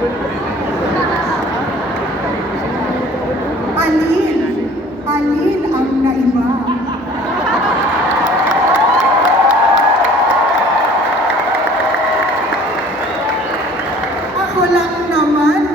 Alin? Alin ang naiba? Ako lang naman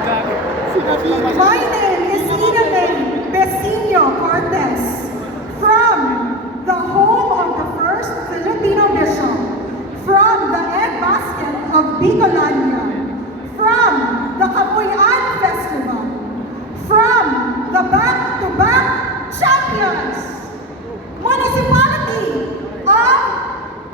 My name is Idamen Vecino Cortez from the home of the first Filipino bishop from the egg basket of Bicolania.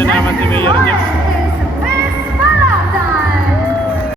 ഭഗവാന്റെ നാമത്തിൽ വിചരിഞ്ഞു